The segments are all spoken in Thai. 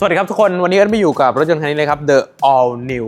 สวัสดีครับทุกคนวันนี้ก็มาอยู่กับรถยนต์คันนี้เลยครับ The All New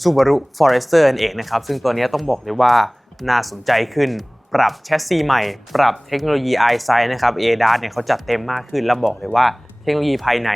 Subaru Forester นั่นเองนะครับ ซึ่งตัวนี้ต้องบอกเลยว่าน่าสนใจขึ้น ปรับแชสซีใหม่ ปรับเทคโนโลยี EyeSight นะครับ ADAS เนี่ยเขาจัดเต็มมากขึ้น แล้วบอกเลยว่าเทคโนโลยีภายใน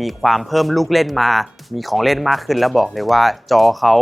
มีความเพิ่มลูกเล่นมา มีของเล่นมากขึ้น แล้วบอกเลยว่าจอเขา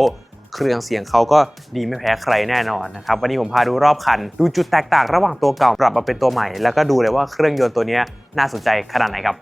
เครื่องเสียงเขาก็ดีไม่แพ้ใครแน่นอนนะครับ วันนี้ผมพาดูรอบคัน ดูจุดแตกต่างระหว่างตัวเก่าปรับมาเป็นตัวใหม่ แล้วก็ดูเลยว่าเครื่องยนต์ตัวนี้น่าสนใจขนาดไหนครับ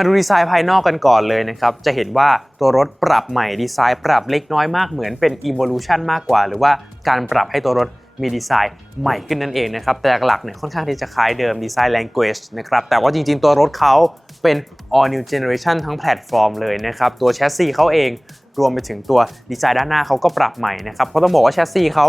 มาดูดีไซน์ภายนอกกันก่อนเลยนะครับ จะเห็นว่าตัวรถปรับใหม่ดีไซน์ปรับเล็กน้อยมากเหมือนเป็น evolution มากกว่า หรือว่าการปรับให้ตัวรถมีดีไซน์ใหม่ขึ้นนั่นเองนะครับ แต่หลักเนี่ยค่อนข้างที่จะคล้ายเดิมดีไซน์ language นะครับ แต่ว่าจริงๆ ตัวรถเขาเป็น all new generation ทั้งแพลตฟอร์มเลยนะครับ ตัวแชสซีเขาเองรวมไปถึงตัวดีไซน์ด้านหน้าเขาก็ปรับใหม่นะครับ เพราะต้องบอกว่าแชสซีเขา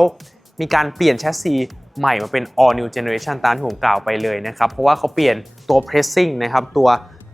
มีการเปลี่ยนแชสซีใหม่มาเป็น all new generation ตามที่ผมกล่าวไปเลยนะครับ เพราะว่าเขาเปลี่ยนตัว pressing นะครับตัว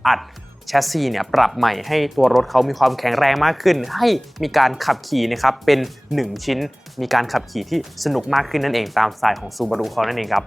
อัด แชสซีเนี่ยปรับใหม่ให้ตัวรถเขามีความแข็งแรงมากขึ้น ให้มีการขับขี่นะครับเป็น 1 ชิ้น มีการขับขี่ที่สนุกมากขึ้นนั่นเองตามสไตล์ของซูบารุเขานั่นเองครับ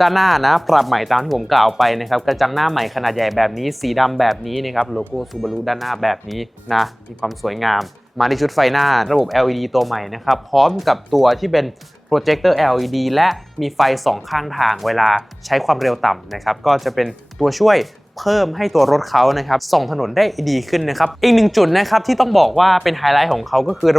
ด้านหน้านะปรับใหม่ตามที่ผมกล่าวไปนะครับกระจังหน้าใหม่ขนาดใหญ่แบบนี้ สีดำแบบนี้นะครับโลโก้ซูบารุด้านหน้าแบบนี้นะมีความสวยงาม มาในชุดไฟหน้าระบบ LED ตัวใหม่นะครับพร้อมกับตัวที่เป็นโปรเจคเตอร์ LED และมีไฟสองข้างทางเวลาใช้ความเร็วต่ำนะครับก็จะเป็นตัวช่วยเพิ่มให้ตัวรถเขานะครับส่องถนนได้ดีขึ้นนะครับอีกหนึ่งจุดนะครับที่ต้องบอกว่าเป็นไฮไลท์ของเขาก็คือร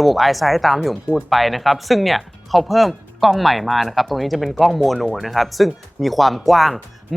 ะบบ EyeSight ตามที่ผมพูดไปนะครับซึ่งเนี่ยเขาเพิ่มกล้องใหม่มานะครับตรงนี้จะเป็นกล้องโมโนนะครับซึ่งมีความกว้าง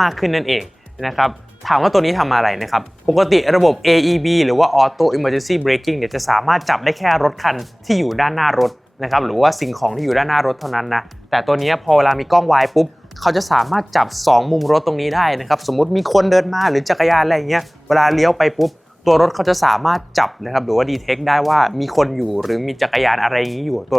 มากขึ้นนั่นเองนะครับถามว่าตัวนี้ทำอะไรนะครับ ปกติระบบ AEB หรือว่า Auto Emergency Braking เนี่ยจะสามารถจับได้แค่รถคันที่อยู่ด้านหน้ารถนะครับหรือว่าสิ่งของที่อยู่ด้านหน้ารถเท่านั้นนะแต่ตัวนี้พอเวลามีกล้องวายปุ๊บ เขาจะสามารถจับ 2 มุมรถตรงนี้ได้นะครับ สมมติมีคนเดินมาหรือจักรยานอะไรอย่างเงี้ย เวลาเลี้ยวไปปุ๊บ ตัวรถเขาจะสามารถจับนะครับ หรือว่าดีเทคได้ว่ามีคนอยู่หรือมีจักรยานอะไรอย่างนี้อยู่ ตัว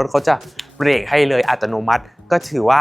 รถเขาจะเบรกให้เลยอัตโนมัติ ก็ถือว่า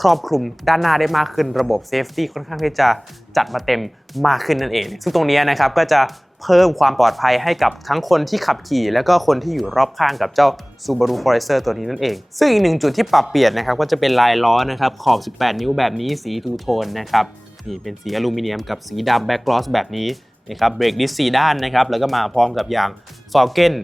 ครอบคลุมด้านหน้าได้มากขึ้นระบบเซฟตี้ค่อนข้างที่จะจัดมาเต็มมากขึ้นนั่นเอง ซึ่งตรงนี้นะครับก็จะ เพิ่มความปลอดภัยให้กับทั้งคนที่ขับขี่ แล้วก็คนที่อยู่รอบข้างกับเจ้า Subaru Forester ตัวนี้นั่นเอง ซึ่งอีกหนึ่งจุดที่ปรับเปลี่ยนนะครับก็จะเป็นลายล้อนะครับขอบ 18 นิ้วแบบนี้สีทูโทนนะครับนี่เป็นสีอลูมิเนียมกับสีดำแบ็กกลอสแบบนี้นะครับเบรกดิสสีด้านนะครับแล้วก็มาพร้อมกับยาง Falcon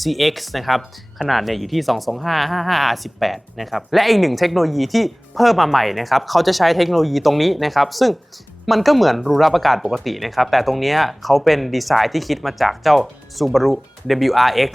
CX นะครับขนาดเนี่ยอยู่ที่ 225 55 R18 นะครับและอีกหนึ่งเทคโนโลยีที่เพิ่มมาใหม่นะครับเขาจะใช้เทคโนโลยีตรงนี้นะครับซึ่ง มันก็เหมือนรูรับอากาศปกตินะครับ แต่ตรงนี้เขาเป็นดีไซน์ที่คิดมาจากเจ้า Subaru WRX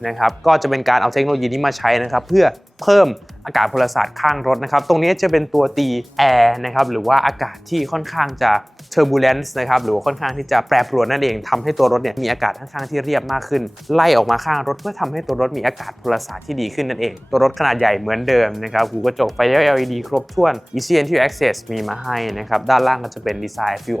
นะครับ ก็จะเป็นการเอาเทคโนโลยีนี้มาใช้นะครับ เพื่อเพิ่ม อากาศพลศาสตร์ข้างรถนะครับ ตรงนี้จะเป็นตัวตีแอร์นะครับหรือว่าอากาศที่ค่อนข้างจะ turbulence นะครับหรือว่าค่อนข้างที่จะแปรปรวนนั่นเองทำให้ตัวรถเนี่ยมีอากาศค่อนข้างที่เรียบมากขึ้น ไล่ออกมาข้างรถเพื่อทำให้ตัวรถมีอากาศพลศาสตร์ที่ดีขึ้นนั่นเอง ตัวรถขนาดใหญ่เหมือนเดิมนะครับหูกระจกไฟเลี้ยว LED ครบถ้วน Easy Entry Access มีมาให้นะครับด้านล่างก็จะเป็นดีไซน์ Feel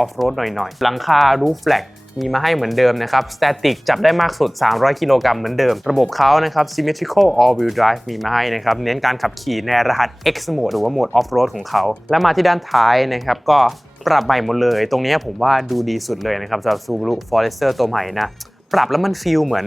Off Road หน่อยๆหลังคา Roof Flag มีมาให้เหมือนเดิมนะครับ Static จับได้มากสุด 300 กิโลกรัมเหมือนเดิม ระบบเขานะครับ Symmetrical All Wheel Drive มีมาให้นะครับ เน้นการขับขี่ในรหัส X Mode หรือว่า Mode Off Road ของเขา และมาที่ด้านท้ายนะครับก็ปรับใหม่หมดเลย ตรงนี้ผมว่าดูดีสุดเลยนะครับสำหรับ Subaru Forester ตัวใหม่นะ ปรับแล้วมันฟีลเหมือน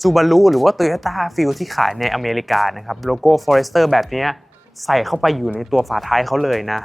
Subaru หรือว่า Toyota ฟีลที่ขายในอเมริกานะครับโลโก้ Forester แบบนี้ใส่เข้าไปอยู่ในตัวฝาท้ายเขาเลยนะ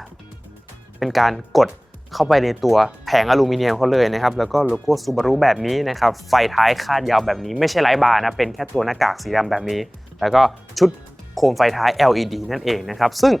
เป็นการกด เข้าไปในตัวแผงอลูมิเนียมเขาเลยนะครับ แล้วก็โลโก้ซูบารุแบบนี้นะครับ ไฟท้ายคาดยาวแบบนี้ไม่ใช่ไร้บาร์นะ เป็นแค่ตัวหน้ากากสีดำแบบนี้ แล้วก็ชุดโคมไฟท้าย LED นั่นเองนะครับ ซึ่ง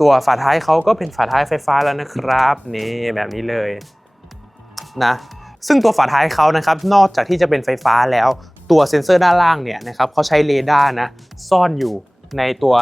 ตัวฝาท้ายเขาก็เป็นฝาท้ายไฟฟ้าแล้วนะครับนี่แบบนี้เลยนะซึ่งตัวฝาท้ายเขานะครับนอกจากที่จะเป็นไฟฟ้าแล้ว ตัวเซ็นเซอร์ด้านล่างเนี่ยนะครับเขาใช้เรดาร์นะซ่อนอยู่ในตัว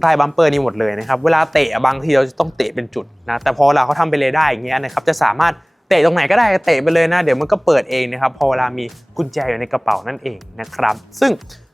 ใต้บัมเปอร์นี่หมดเลยนะครับ เวลาเตะบางทีเราจะต้องเตะเป็นจุดนะ แต่พอเวลาเขาทำเป็นเรดาร์อย่างเงี้ยนะครับ จะสามารถเตะตรงไหนก็ได้เตะไปเลยนะ เดี๋ยวมันก็เปิดเองนะครับ พอเวลามีกุญแจอยู่ในกระเป๋านั่นเองนะครับ ซึ่ง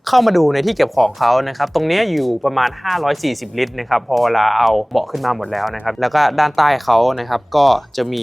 เข้ามาดูในที่เก็บของเขานะครับ ตรงนี้อยู่ประมาณ 540 ลิตรนะครับ พอเวลาเอาเบาะขึ้นมาหมดแล้วนะครับ แล้วก็ด้านใต้เขานะครับ ก็จะมี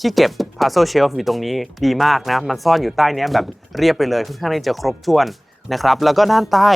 ที่เก็บ puzzle shelf อยู่ตรงนี้ดีมากนะ มันซ่อนอยู่ใต้นี้แบบเรียบไปเลย ค่อนข้างที่จะครบถ้วนนะครับ แล้วก็ด้านใต้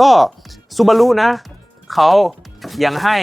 ก็ซูบารุนะ เขายังให้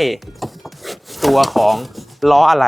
ตัวของล้ออะไร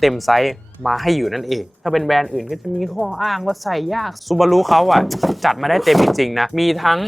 เต็มไซส์มาให้อยู่นั่นเอง ถ้าเป็นแบรนด์อื่นก็จะมีข้ออ้างว่าใส่ยากซูบารุเขาอะจัดมาได้เต็มจริงๆนะ มีทั้ง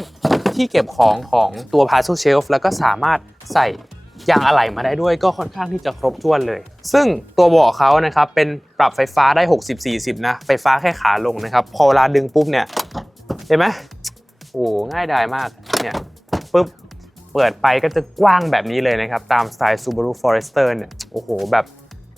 ที่เก็บของของตัว Parcel Shelf แล้วก็สามารถใส่ยางอะไหล่มาได้ด้วยก็ค่อนข้างที่จะครบถ้วนเลย ซึ่งตัวเบาะเขานะครับเป็นปรับไฟฟ้าได้ 60-40 นะ ไฟฟ้าแค่ขาลงนะครับ พอเวลาดึงปุ๊บเนี่ย เห็นไหมโอ้ง่ายดายมากเนี่ยปุ๊บ ปิดไปก็จะกว้างแบบนี้เลยนะครับ ตามสไตล์ Subaru Forester เนี่ย โอ้โห แบบ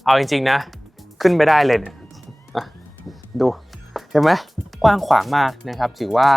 เอาจริง ๆ นะ ขึ้นไปได้เลยเนี่ยอะดู เห็นไหมกว้างขวางมากนะครับ ถือว่า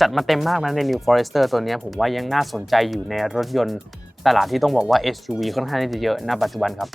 จัดมาเต็มมากนะใน New Forester ตัวเนี้ยผมว่ายังน่าสนใจอยู่ในรถยนต์ตลาดที่ต้องบอกว่า SUV ค่อนข้างที่จะเยอะณปัจจุบันครับ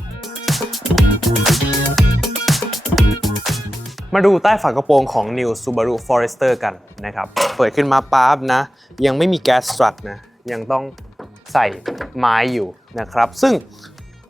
มาดูใต้ฝากระโปรงของ New Subaru Forester กันนะครับ เปิดขึ้นมาปั๊บนะ ยังไม่มีแก๊สสตรัทนะ ยังต้อง ใส่ไม้อยู่นะครับ ซึ่ง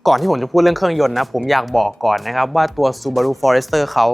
ก่อนที่ผมจะพูดเรื่องเครื่องยนต์นะ ผมอยากบอกก่อนนะครับ ว่าตัว Subaru Forester เขา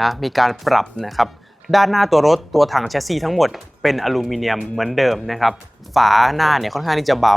นะมีการปรับนะครับด้านหน้าตัวรถตัวถังแชสซีทั้งหมดเป็นอลูมิเนียมเหมือนเดิมนะครับ ฝาหน้าเนี่ยค่อนข้างที่จะเบา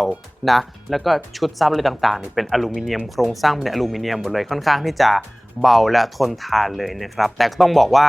นะ แล้วก็ชุดซับอะไรต่างๆนี่เป็นอลูมิเนียมโครงสร้างเป็นอลูมิเนียมหมดเลยค่อนข้างที่จะเบาและทนทานเลยนะครับ แต่ก็ต้องบอกว่า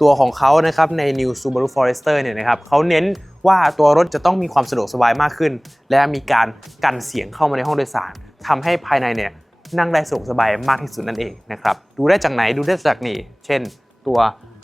ตัวของเขานะครับใน New Subaru Forester เนี่ยนะครับเขาเน้น ว่าตัวรถจะต้องมีความสะดวกสบายมากขึ้น และมีการกันเสียงเข้ามาในห้องโดยสารทำให้ภายในเนี่ยนั่งได้สะดวกสบายมากที่สุดนั่นเองนะครับดูได้จากไหนดูได้จากนี่ เช่น ตัว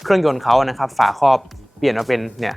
เครื่องยนต์เขานะครับฝาครอบเปลี่ยนมาเป็นเนี่ย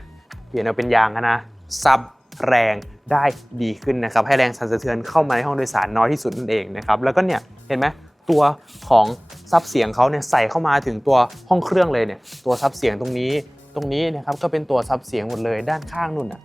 เปลี่ยนมาเป็นยางนะซับแรงได้ดีขึ้นนะครับให้แรงสั่นสะเทือนเข้ามาในห้องโดยสารน้อยที่สุดนั่นเองนะครับแล้วก็เนี่ยเห็นไหมตัวของซับเสียงเขาเนี่ยใส่เข้ามาถึงตัวห้องเครื่องเลยเนี่ยตัวซับเสียงตรงนี้ ตรงนี้นะครับก็เป็นตัวซับเสียงหมดเลยด้านข้างนู่นน่ะ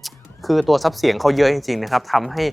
คือตัวซับเสียงเขาเยอะจริงๆนะครับทำให้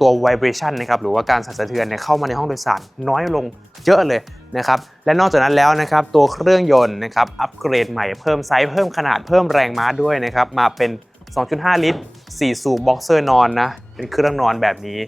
ตัว vibration นะครับหรือว่าการสั่นสะเทือนเนี่ยเข้ามาในห้องโดยสารน้อยลงเยอะเลยนะครับและนอกจากนั้นแล้วนะครับตัวเครื่องยนต์นะครับอัปเกรดใหม่เพิ่มไซส์เพิ่มขนาดเพิ่มแรงม้าด้วยนะครับมาเป็น 2.5 ลิตร 4 สูบบ็อกเซอร์นอนนะเป็นเครื่องนอนแบบนี้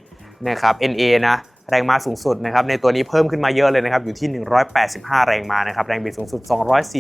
นะครับ NA นะแรงม้าสูงสุดนะครับในตัวนี้เพิ่มขึ้นมาเยอะเลยนะครับอยู่ที่ 185 แรงม้านะครับแรงบิดสูงสุด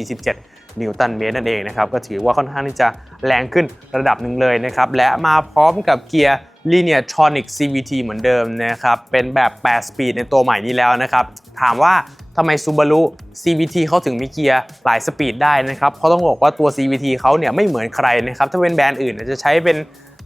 247 นิวตันเมตรนั่นเองนะครับก็ถือว่าค่อนข้างที่จะแรงขึ้นระดับหนึ่งเลยนะครับและมาพร้อมกับเกียร์ Lineartronic CVT เหมือนเดิมนะครับเป็นแบบ8สปีดในตัวใหม่นี้แล้วนะครับถามว่าทำไม Subaru CVT เขาถึงมีเกียร์หลายสปีดได้นะครับเพราะต้องบอกว่าตัว CVT เขาเนี่ยไม่เหมือนใครนะครับถ้าเป็นแบรนด์อื่นจะใช้เป็น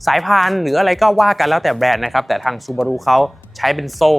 สายพานหรืออะไรก็ว่ากันแล้วแต่แบรนด์นะครับแต่ทาง Subaru เขาใช้เป็นโซ่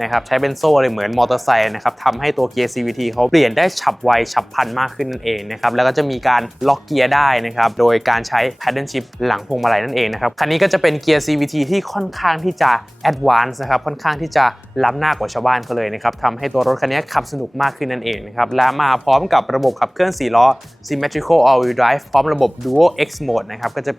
นะครับใช้เป็นโซ่เลยเหมือนมอเตอร์ไซค์นะครับทำให้ตัวเกียร์ CVT เขาเปลี่ยนได้ฉับไวฉับพลันมากขึ้นนั่นเองนะครับแล้วก็จะมีการล็อกเกียร์ได้นะครับโดยการใช้ paddle shift หลังพวงมาลัยนั่นเองนะครับคันนี้ก็จะเป็นเกียร์ CVT ที่ค่อนข้างที่จะ advanced นะครับค่อนข้างที่จะล้ำหน้ากว่าชาวบ้านเขาเลยนะครับทำให้ตัวรถคันนี้ขับสนุกมากขึ้นนั่นเองนะครับและมาพร้อมกับระบบขับเคลื่อน 4 ล้อ symmetrical all wheel drive พร้อมระบบ dual X mode นะครับก็จะเ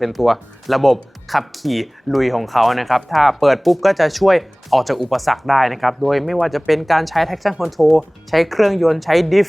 ป็นตัวระบบขับขี่ลุยของเขานะครับถ้าเปิดปุ๊บก็จะช่วยออกจากอุปสรรคได้นะครับ โดยไม่ว่าจะเป็นการใช้ traction control ใช้เครื่องยนต์ใช้ diff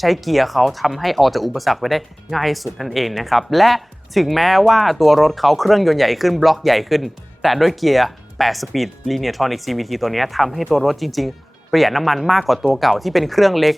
ใช้เกียร์เขาทำให้ออกจากอุปสรรคไปได้ง่ายสุดนั่นเองนะครับ และถึงแม้ว่าตัวรถเขาเครื่องยนต์ใหญ่ขึ้นบล็อกใหญ่ขึ้น แต่ด้วยเกียร์ 8 สปีด Lineartronic CVT ตัวนี้ทำให้ตัวรถจริง ๆ ประหยัดน้ำมันมากกว่าตัวเก่าที่เป็นเครื่องเล็ก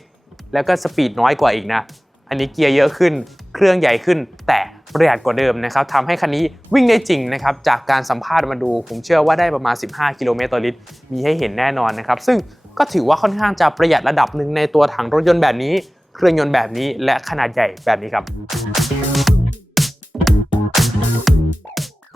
แล้วก็สปีดน้อยกว่าอีกนะ อันนี้เกียร์เยอะขึ้น เครื่องใหญ่ขึ้น แต่ประหยัดกว่าเดิมนะครับทำให้คันนี้วิ่งได้จริงนะครับ จากการสัมภาษณ์มาดู ผมเชื่อว่าได้ประมาณ 15 กิโลเมตรต่อลิตร มีให้เห็นแน่นอนนะครับ ซึ่งก็ถือว่าค่อนข้างจะประหยัดระดับหนึ่งในตัวถังรถยนต์แบบนี้ เครื่องยนต์แบบนี้และขนาดใหญ่แบบนี้ครับ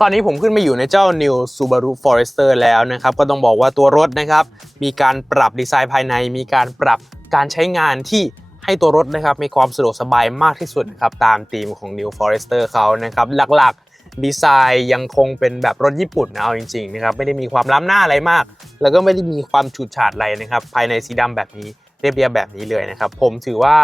ตอนนี้ผมขึ้นมาอยู่ในเจ้า New Subaru Forester แล้วนะครับ ก็ต้องบอกว่าตัวรถนะครับ มีการปรับดีไซน์ภายใน มีการปรับการใช้งานที่ ให้ตัวรถนะครับมีความสะดวกสบายมากที่สุดนะครับตามธีมของ New Forester เขานะครับหลักๆดีไซน์ยังคงเป็นแบบรถญี่ปุ่นนะเอาจริงๆนะครับไม่ได้มีความล้ำหน้าอะไรมาก แล้วก็ไม่ได้มีความฉูดฉาดอะไรนะครับภายในสีดำแบบนี้เรียบๆแบบนี้เลยนะครับ ผมถือว่า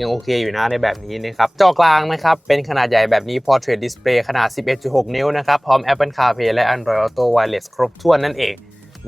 ยังโอเคอยู่นะในแบบนี้นะครับจอกลางนะครับเป็นขนาดใหญ่แบบนี้ Portrait Display ขนาด 11.6 นิ้วนะครับ พร้อม Apple CarPlay และ Android Auto Wireless ครบถ้วนนั่นเอง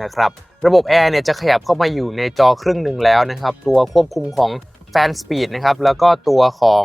นะครับ ระบบแอร์เนี่ยจะขยับเข้ามาอยู่ในจอครึ่งหนึ่งแล้วนะครับ ตัวควบคุมของ Fan Speed นะครับแล้วก็ตัวของ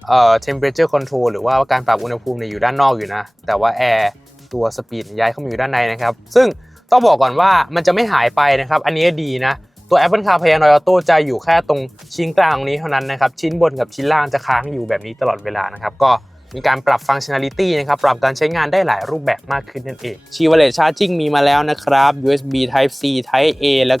เอ่อ Temperature Control หรือว่าการปรับอุณหภูมิเนี่ยอยู่ด้านนอกอยู่นะ แต่ว่าแอร์ตัวสปีดย้ายเข้ามาอยู่ด้านในนะครับ ซึ่งต้องบอกก่อนว่ามันจะไม่หายไปนะครับ อันนี้ดีนะ ตัว Apple CarPlay Android Auto จะอยู่แค่ตรงชิ้นกลางตรงนี้เท่านั้นนะครับ ชิ้นบนกับชิ้นล่างจะค้างอยู่แบบนี้ตลอดเวลานะครับ ก็มีการปรับฟังชัน a l i t y นะครับ ปรับการใช้งานได้หลายรูปแบบมากขึ้นนั่นเองชีวเลตชาร์จิ่งมีมาแล้วนะครับ USB Type C Type A แล้ว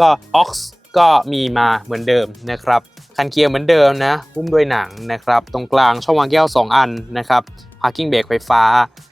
ก็ AUX ก็มีมาเหมือนเดิมนะครับ คันเกียร์เหมือนเดิมนะหุ้มด้วยหนังนะครับ ตรงกลางช่องวางแก้ว 2 อันนะครับ Parking Brake ไฟฟ้า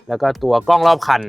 แล้วก็ตัวกล้องรอบคัน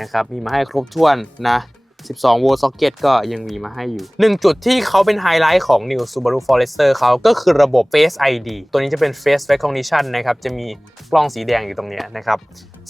นะครับมีมาให้ครบถ้วนนะ 12 โวลต์ซ็อกเก็ตก็ยังมีมาให้อยู่หนึ่งจุดที่เขาเป็นไฮไลท์ของ New Subaru Forester เขาก็คือระบบ Face ID ตัวนี้จะเป็น Face Recognition นะครับ จะมีกล้องสีแดงอยู่ตรงนี้นะครับ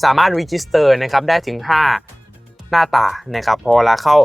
สามารถ Register นะครับได้ถึง 5 หน้าตานะครับ พอเวลาเข้า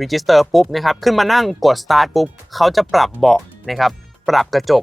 Register ปุ๊บนะครับ ขึ้นมานั่งกด Start ปุ๊บเขาจะปรับเบาะนะครับ ปรับกระจก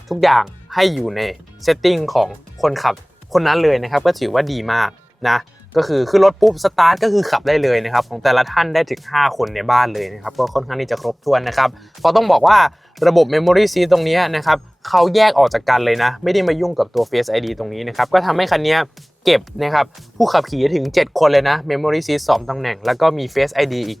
ทุกอย่างให้อยู่ใน Setting ของคนขับคนนั้นเลยนะครับ ก็ถือว่าดีมากนะก็คือขึ้นรถปุ๊บสตาร์ทก็คือขับได้เลยนะครับของแต่ละท่านได้ถึง 5 คนในบ้านเลยนะครับก็ค่อนข้างที่จะครบถ้วนนะครับเพราะต้องบอกว่าระบบ Memory Seat ตรงนี้นะครับเขาแยกออกจากกันเลยนะ ไม่ได้มายุ่งกับตัว Face ID ตรงนี้นะครับก็ทำให้คันนี้เก็บนะครับผู้ขับขี่ถึง 7 คนเลยนะ Memory Seat 2ตำแหน่ง แล้วก็มี Face ID อีก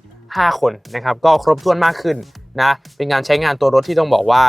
5 คนนะครับก็ครบถ้วนมากขึ้นนะเป็นการใช้งานตัวรถที่ต้องบอกว่า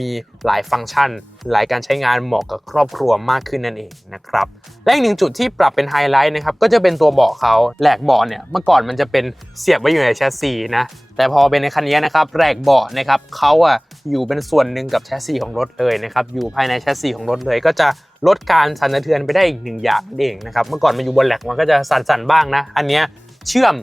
มีหลายฟังก์ชัน หลายการใช้งานเหมาะกับครอบครัวมากขึ้นนั่นเองนะครับและอีกหนึ่งจุดที่ปรับเป็นไฮไลท์นะครับก็จะเป็นตัวเบาะเขาแหลกเบาะเนี่ยเมื่อก่อนมันจะเป็นเสียบไว้อยู่ในแชสซีนะแต่พอเป็นในคันนี้นะครับแหลกเบาะนะครับเขาอะอยู่เป็นส่วนหนึ่งกับแชสซีของรถเลยนะครับอยู่ภายในแชสซีของรถเลย ก็จะลดการสั่นสะเทือนไปได้อีกหนึ่งอย่างนั่นเองนะครับเมื่อก่อนมันอยู่บนแหลกมันก็จะสั่นๆบ้างนะ อันเนี้ยเชื่อม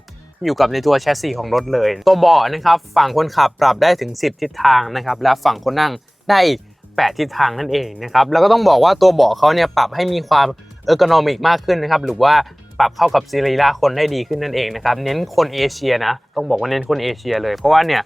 อยู่กับในตัวแชสซีของรถเลย ตัวเบาะนะครับฝั่งคนขับปรับได้ถึง 10 ทิศทางนะครับและฝั่งคนนั่งได้อีก8ทิศทางนั่นเองนะครับแล้วก็ต้องบอกว่าตัวเบาะเขาเนี่ยปรับให้มีความเออร์โกนอมิกมากขึ้นนะครับหรือว่าปรับเข้ากับซีรีระคนได้ดีขึ้นนั่นเองนะครับเน้นคนเอเชียนะต้องบอกว่าเน้นคนเอเชียเลยเพราะว่าเนี่ย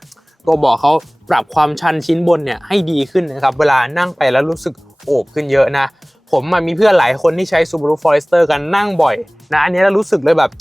ตัวเบาะเขาปรับความชันชิ้นบนเนี่ยให้ดีขึ้นนะครับเวลานั่งไปแล้วรู้สึกโอบขึ้นเยอะนะผมมามีเพื่อนหลายคนที่ใช้ Subaru Forester กันนั่งบ่อยนะอันนี้แล้วรู้สึกเลยแบบ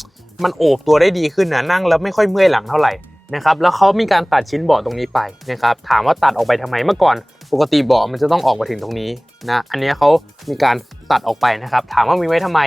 มันโอบตัวได้ดีขึ้นนะนั่งแล้วไม่ค่อยเมื่อยหลังเท่าไหร่นะครับแล้วเขามีการตัดชิ้นเบาะตรงนี้ไปนะครับถามว่าตัดออกไปทำไมเมื่อก่อนปกติเบาะมันจะต้องออกมาถึงตรงนี้นะอันนี้เขามีการตัดออกไปนะครับถามว่ามีไว้ทำไม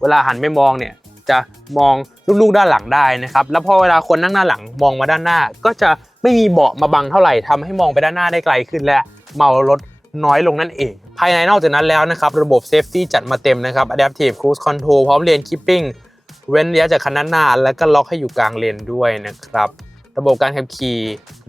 เวลาหันไปมองเนี่ยจะมองลูกๆด้านหลังได้นะครับแล้วพอเวลาคนนั่งหน้าหลังมองมาด้านหน้า ก็จะไม่มีเบาะมาบังเท่าไหร่ทำให้มองไปด้านหน้าได้ไกลขึ้นและเมารถน้อยลงนั่นเอง ภายในนอกจากนั้นแล้วนะครับ ระบบเซฟตี้จัดมาเต็มนะครับ Adaptive Cruise Control พร้อมเลน Keeping เว้นระยะจากคันหน้าแล้วก็ล็อกให้อยู่กลางเลนด้วยนะครับ ระบบการขับขี่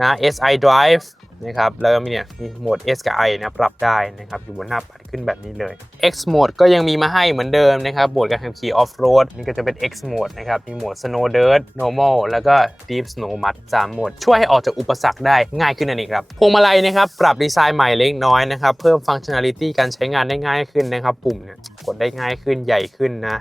นะ SI Drive นะครับแล้วก็มีเนี่ยมีโหมด S กับ I นะปรับได้นะครับอยู่บนหน้าปัดขึ้นแบบนี้เลย X Mode ก็ยังมีมาให้เหมือนเดิมนะครับโหมดการขับขี่ Off Road นี่ก็จะเป็น X Mode นะครับมีโหมด Snow Dirt Normal แล้วก็ Deep Snow Mud 3โหมด ช่วยให้ออกจากอุปสรรคได้ง่ายขึ้นนั่นเองครับพวงมาลัยนะครับปรับดีไซน์ใหม่เล็กน้อยนะครับเพิ่มฟังก์ชัน a l i t y การใช้งานได้ง่ายขึ้นนะครับปุ่มเนี่ยกดได้ง่ายขึ้นใหญ่ขึ้นนะ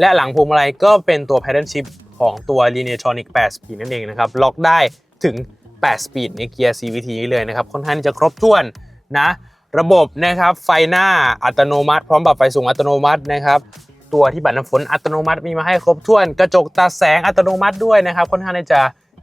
และหลังพวงมาลัยก็เป็นตัว pattern shift ของตัว l i n e a t r o n i c 8 speed นั่นเองนะครับ ล็อกได้ถึง 8 speed ในเกียร์ CVT นี้เลยนะครับ ค่อนข้างจะครบถ้วนนะ ระบบนะครับไฟหน้าอัตโนมัติ พร้อมปรับไฟสูงอัตโนมัตินะครับ ตัวที่บัตรน้ำฝนอัตโนมัติมีมาให้ครบถ้วน กระจกตาแสงอัตโนมัติด้วยนะครับ ค่อนข้างจะ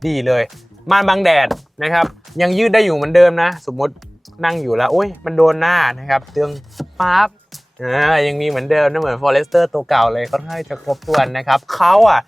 ดีเลย ม่านบังแดดนะครับ ยังยืดได้อยู่เหมือนเดิมนะ สมมตินั่งอยู่แล้วโอ้ยมันโดนหน้านะครับเตืองปั๊บ อ่ายังมีเหมือนเดิมนะเหมือน Forester ตัวเก่าเลยค่อนข้างจะครบถ้วนนะครับเขาอะ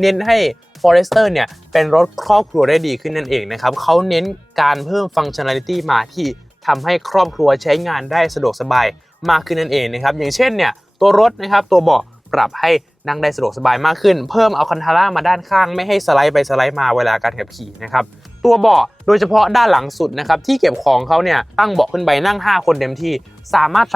เน้นให้ Forester เนี่ยเป็นรถครอบครัวได้ดีขึ้นนั่นเองนะครับเขาเน้นการเพิ่มฟังชัน a l i t y มาที่ทำให้ครอบครัวใช้งานได้สะดวกสบายมากขึ้นนั่นเองนะครับอย่างเช่นเนี่ยตัวรถนะครับตัวเบาะปรับให้นั่งได้สะดวกสบายมากขึ้น เพิ่มเอาคันธาร่ามาด้านข้างไม่ให้สไลด์ไปสไลด์มาเวลาการขับขี่นะครับ ตัวเบาะโดยเฉพาะด้านหลังสุดนะครับที่เก็บของเขาเนี่ยตั้งเบาะขึ้นไปนั่ง 5 คนเต็มที่ สามารถใ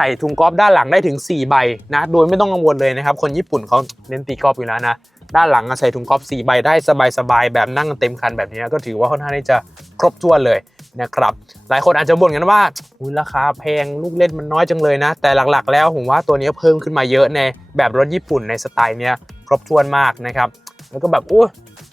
ส่ถุงกอล์ฟด้านหลังได้ถึง 4 ใบนะโดยไม่ต้องกังวลเลยนะครับคนญี่ปุ่นเขาเน้นตีกอล์ฟอยู่แล้วนะด้านหลังใส่ถุงกอล์ฟ4ใบได้สบายๆแบบนั่งเต็มคันแบบนี้ก็ถือว่าค่อนข้างที่จะครบถ้วนเลยนะครับหลายคนอาจจะบ่นกันว่าอุ๊ยราคาแพงลูกเล่นมันน้อยจังเลยนะ แต่หลักๆ แล้วผมว่าตัวนี้เพิ่มขึ้นมาเยอะในแบบรถญี่ปุ่นในสไตล์เนี้ยครบถ้วนมากนะครับ แล้วก็แบบอู้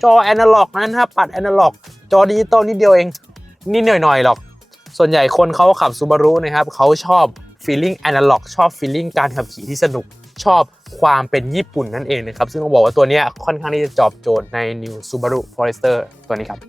จอแอนะล็อกนะถ้าปัดแอนะล็อก จอดิจิตอลนิดเดียวเองนิดหน่อยๆหรอก ส่วนใหญ่คนเขาขับ Subaru นะครับเขาชอบ feeling analog ชอบ feeling การขับขี่ที่สนุกชอบความเป็นญี่ปุ่นนั่นเองนะครับ ซึ่งต้องบอกว่าตัวนี้ค่อนข้างที่จะจอบโจทย์ใน New Subaru Forester ตัวนี้ครับ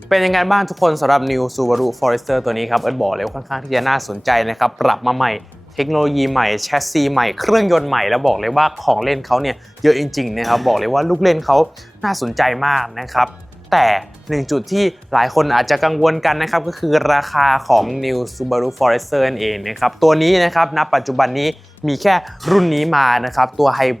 เป็นยังไงบ้างทุกคนสำหรับ New Subaru Forester ตัวนี้ครับ เอิร์ธบอกเลยค่อนข้างที่จะน่าสนใจนะครับ ปรับมาใหม่ เทคโนโลยีใหม่แชสซีใหม่เครื่องยนต์ใหม่แล้วบอกเลยว่าของเล่นเขาเนี่ยเยอะจริงๆนะครับบอกเลยว่าลูกเล่นเขาน่าสนใจมากนะครับแต่หนึ่งจุดที่หลายคนอาจจะกังวลกันนะครับก็คือราคาของ New Subaru Forester นั่นเองนะครับตัวนี้นะครับณปัจจุบันนี้มีแค่รุ่นนี้มานะครับตัวไฮบ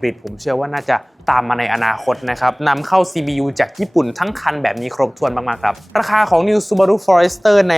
ริดผมเชื่อว่าน่าจะตามมาในอนาคตนะครับนำเข้า CBU จากญี่ปุ่นทั้งคันแบบนี้ครบถ้วนมากๆครับ ราคาของ New Subaru Forester ใน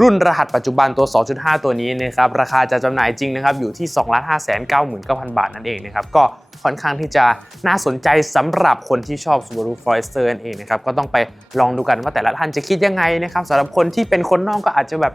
รุ่นรหัสปัจจุบันตัว 2.5 ตัวนี้นะครับราคาจะจำหน่ายจริงนะครับอยู่ที่ 2 5 9 9 0 0 บาทนั่นเองนะครับก็ค่อนข้างที่จะน่าสนใจสำหรับคนที่ชอบ Subaru Forester นั่นเองนะครับก็ต้องไปลองดูกันว่าแต่ละท่านจะคิดยังไงนะครับสำหรับคนที่เป็นคนนอกก็อาจจะแบบ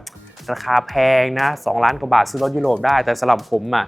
ราคาแพงนะ2ล้านกว่าบาทซื้อรถยุโรปได้ แต่สำหรับผมอะ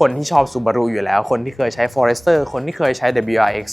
คนที่ชอบ Subaru อยู่แล้ว คนที่เคยใช้ Forester คนที่เคยใช้ WRX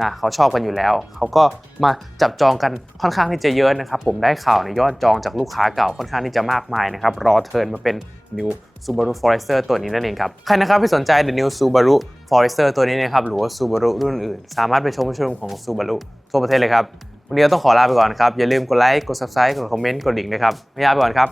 นะเขาชอบกันอยู่แล้ว เขาก็มาจับจองกันค่อนข้างที่จะเยอะนะครับ ผมได้ข่าวในยอดจองจากลูกค้าเก่าค่อนข้างที่จะมากมายนะครับ รอเทิร์นมาเป็น New Subaru Forester ตัวนี้นั่นเองครับ ใครนะครับที่สนใจ The New Subaru Forester ตัวนี้นะครับ หรือว่า Subaru รุ่นอื่น สามารถไปชมชมของ Subaru ทั่วประเทศเลยครับ วันนี้เราต้องขอลาไปก่อนครับ อย่าลืมกดไลค์ กด Subscribe กดคอมเมนต์ กดดิ่งนะครับ ไม่ยากไปก่อนครับ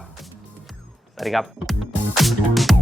สวัสดีครับ